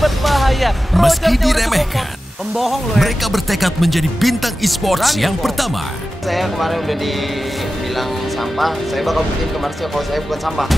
berbahaya. Meski diremehkan, Pembohong loh ya. mereka bertekad menjadi bintang e-sports yang kok. pertama. Saya kemarin udah dibilang sampah, saya bakal buktiin ke Marsio kalau saya bukan sampah.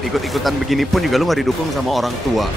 Ikut-ikutan begini pun juga lu gak didukung sama orang tua.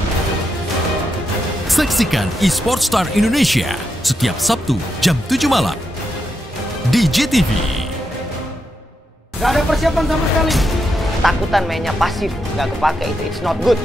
Saksikan eSports Star Indonesia setiap Sabtu jam 7 malam di JTV. Gak ada persiapan sama sekali. takutan mainnya pasif nggak kepake itu it's not good